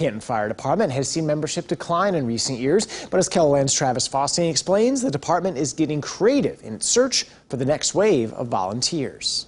Canton Fire Department has seen membership decline in recent years, but as KELOLAND's Travis Fossing explains, the department is getting creative in its search for the next wave of volunteers.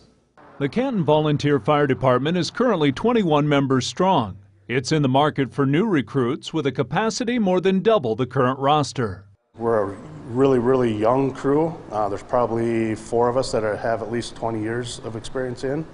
The Canton Volunteer Fire Department is currently 21 members strong. It's in the market for new recruits with a capacity more than double the current roster. We're a really, really young crew. Uh, there's probably four of us that are, have at least 20 years of experience in,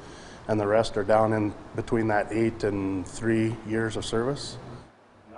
and the rest are down in between that eight and three years of service.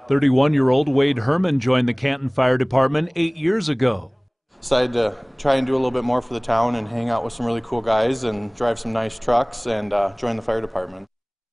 31 year old Wade Herman joined the Canton Fire Department eight years ago. Decided to try and do a little bit more for the town and hang out with some really cool guys and drive some nice trucks and uh, join the fire department.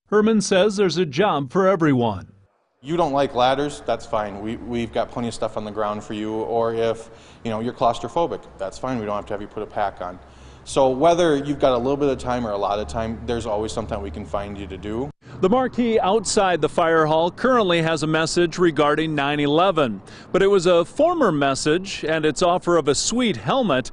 Herman says there's a job for everyone. You don't like ladders, that's fine. We, we've got plenty of stuff on the ground for you. Or if you know you're claustrophobic, that's fine. We don't have to have you put a pack on. So whether you've got a little bit of time or a lot of time, there's always something we can find you to do. The marquee outside the fire hall currently has a message regarding 9 11, but it was a former message and its offer of a sweet helmet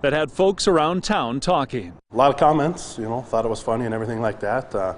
that had folks around town talking. A lot of comments, you know, thought it was funny and everything like that. Uh,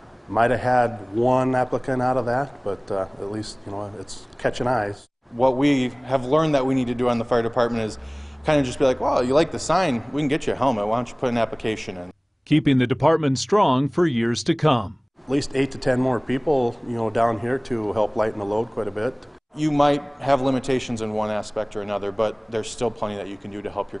might have had one applicant out of that, but uh, at least, you know, it's catching eyes. What we have learned that we need to do on the fire department is kind of just be like, well, you like the sign, we can get you a helmet. Why don't you put an application in? Keeping the department strong for years to come. At least eight to ten more people, you know, down here to help lighten the load quite a bit. You might have limitations in one aspect or another, but there's still plenty that you can do to help your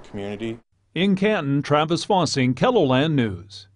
community. In Canton, Travis Fossing, KELOLAND News.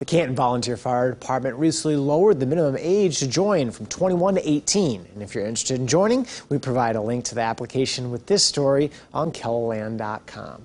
The Canton Volunteer Fire Department recently lowered the minimum age to join from 21 to 18. And if you're interested in joining, we provide a link to the application with this story on KELOLAND.com.